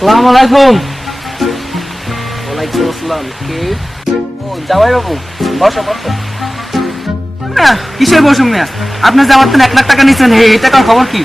সালাম আলাইকুম। ওয়ালাইকুম আসসালাম কে? ও জামাই বাবু বসো বসো। কিসের বসুন আপনি যে আমার এক লাখ টাকা নিচ্ছেন এই টাকার খবর কি?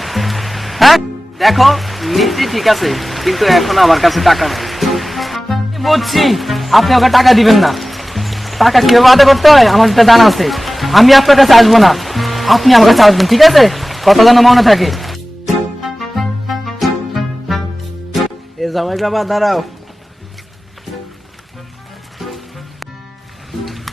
হ্যাঁ? দেখো নিচে ঠিক আছে কিন্তু এখন আমার কাছে টাকা নেই। বুঝছি। আপনি ওকে টাকা দিবেন না। টাকা কীভাবে আদায় করতে হয় আমার একটা জানা আছে। আমি আপনার কাছে আসব না। আপনি আমার কাছে আসবেন ঠিক আছে? কথা যেন মনে থাকে। জামাই বাবা, দাঁড়াও।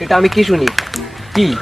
এটা আমি কি শুনি? কি?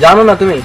জানো না তুমি?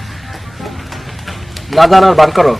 না জানার বার করো।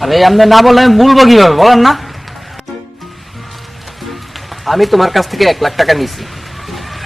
আরে আপনি না বললে আমি বলব কীভাবে? বলেন না। আমি তোমার কাছ থেকে এক লাখ টাকা নিছি।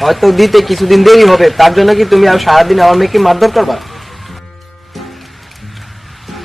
হয়তো দিতে কিছুদিন দেরি হবে, তার জন্য কি তুমি আর সারাদিন আমার মেয়েকে মারধর করবা?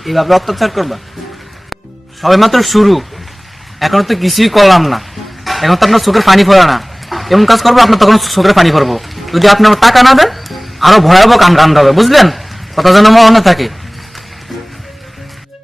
এইভাবে অত্যাচার করবা? সবে মাত্র শুরু। এখনও তো কিছুই করলাম না। এখন তো আপনার চোখের পানি পড়ে না। এমন কাজ করব, আপনার তখন চোখের পানি পড়ব। যদি আপনি আমার টাকা না দেন, আরও ভয়াবহ কান কান হবে, বুঝলেন? কথা যেন মনে থাকে।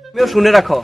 তুমিও শুনে রাখো,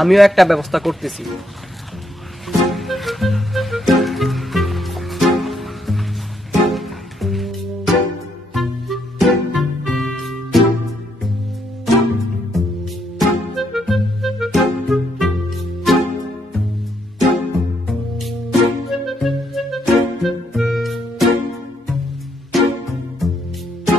আমিও একটা ব্যবস্থা করতেছি।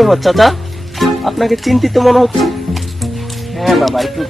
ব্যাপার চাচা আপনাকে চিন্তিত মনে হচ্ছে? হ্যাঁ বাবা, একটু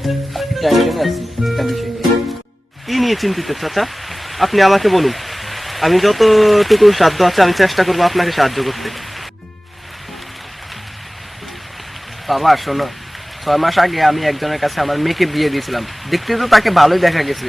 কি নিয়ে চিন্তিত চাচা? আপনি আমাকে বলুন। আমি যতটুকু সাধ্য আছে, আমি চেষ্টা করব আপনাকে সাহায্য করতে। বাবা, শোনো, ছয় মাস আগে আমি একজনের কাছে আমার মেয়েকে বিয়ে দিয়েছিলাম। দেখতে তো তাকে ভালোই দেখা গেছে,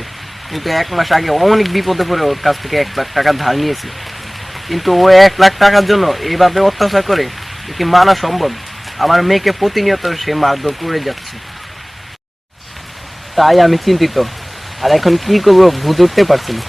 কিন্তু এক মাস আগে অনেক বিপদে পড়ে ওর কাছ থেকে এক লাখ টাকা ধার নিয়েছি। কিন্তু ও এক লাখ টাকার জন্য এইভাবে অত্যাচার করে কি মানা সম্ভব। আমার মেয়েকে প্রতিনিয়ত সে মারধর করে যাচ্ছে। তাই আমি চিন্তিত। আর এখন কি করব বুঝ উঠতে পারছি না।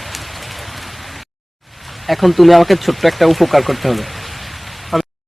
এখন তুমি আমাকে ছোট্ট একটা উপকার করতে হবে।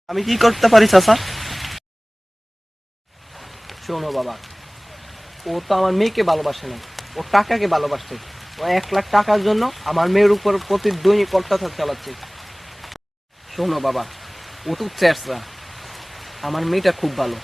আমি কি করতে পারি, চাচা? শোনো বাবা, ও তো আমার মেয়েকে ভালোবাসে না। ও টাকাকে ভালোবাসছে ও এক লাখ টাকার জন্য আমার মেয়ের উপর প্রতিদিনই অত্যাচার চালাচ্ছে। শোনো বাবা, ও তো চেষ্টা আমার মেয়েটা খুব ভালো।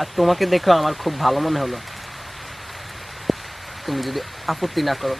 আর তোমাকে দেখো আমার খুব ভালো মনে হলো। তুমি যদি আপত্তি না করো,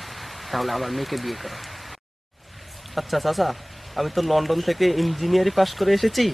তাহলে আমার মেয়েকে বিয়ে করো। আচ্ছা চাচা, আমি তো লন্ডন থেকে ইঞ্জিনিয়ারিং পাশ করে এসেছি।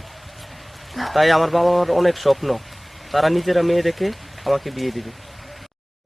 তাই আমার বাবা মার অনেক স্বপ্ন। তারা নিজেরা মেয়ে দেখে আমাকে বিয়ে দিবে।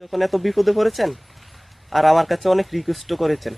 যখন এত বিপদে পড়েছেন, আর আমার কাছে অনেক রিকোয়েস্টও করেছেন।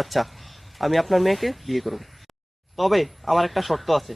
আচ্ছা আমি আপনার মেয়েকে বিয়ে করব। তবে আমার একটা শর্ত আছে।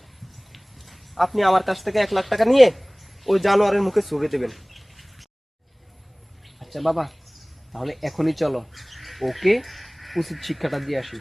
আপনি আমার কাছ থেকে এক লাখ টাকা নিয়ে ওই জানোয়ারের মুখে ছুড়ে দেবেন। আচ্ছা বাবা, তাহলে এখনই চলো। ওকে উচিত শিক্ষাটা দিয়ে আসি।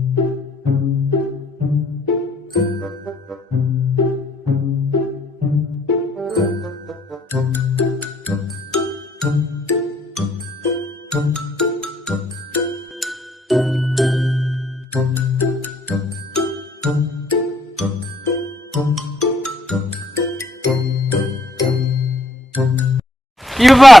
কি ব্যাপার?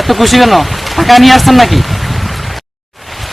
এত খুশি কেন? টাকা নিয়ে আসছেন নাকি?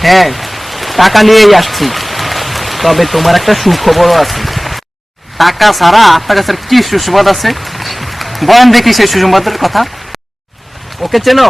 হ্যাঁ টাকা নিয়েই আসছি। তবে তোমার একটা সুখবরও আছে। টাকা ছাড়া আপনার কাছে কি সুসংবাদ আছে? বলেন দেখি সেই সুসংবাদের কথা। ওকে চেনো?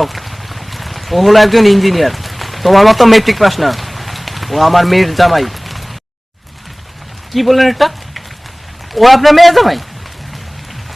ও হলো একজন ইঞ্জিনিয়ার। তোমার মতো মেট্রিক পাস না। ও আমার মেয়ের জামাই। কি বললেন এটা? ও আপনার মেয়ে জামাই?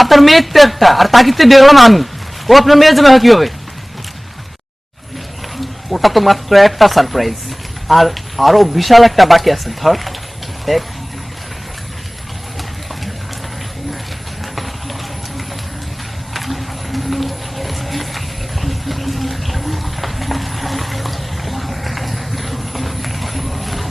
আপনার মেয়ের তো একটা আর তাকে তো দেখলাম আমি। ও আপনার মেয়ে যাবে কীভাবে? ওটা তো মাত্র একটা সারপ্রাইজ আর আরও বিশাল একটা বাকি আছে, ধর, দেখ।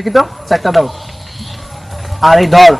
দেখি তো চারটা দাও। আর এই ধর,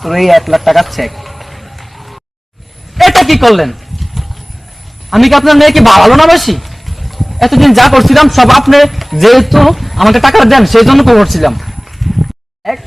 তোর এই এক লাখ টাকার চেক এটা কি করলেন? আমি কি আপনার মেয়েকে ভালো না বেশি? এতদিন যা করছিলাম, সব আপনি যেহেতু আমাকে টাকা দেন, সেই জন্য করছিলাম। এক,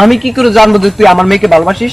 আমি কি করে জানব যে তুই আমার মেয়েকে ভালোবাসিস?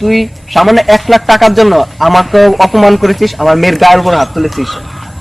তুই সামান্য এক লাখ টাকার জন্য আমাকে অপমান করেছিস, আমার মেয়ের গায়ের উপর হাত তুলেছিস।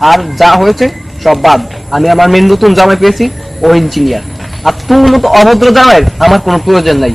আর যা হয়েছে, সব বাদ। আমি আমার মেয়ের নতুন জামাই পেয়েছি, ও ইঞ্জিনিয়ার আর তোর মতো অভদ্র জামাইয়ের আমার কোনো প্রয়োজন নাই।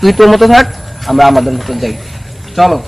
তুই তোর মতো থাক, আমরা আমাদের মতো যাই। চলো।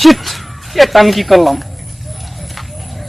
শীত এটা আমি কি করলাম?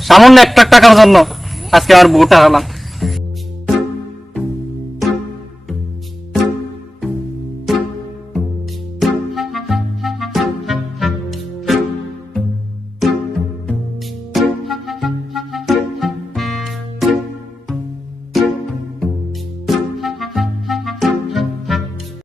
সামান্য একটা টাকার জন্য আজকে আমার বউটা হারালাম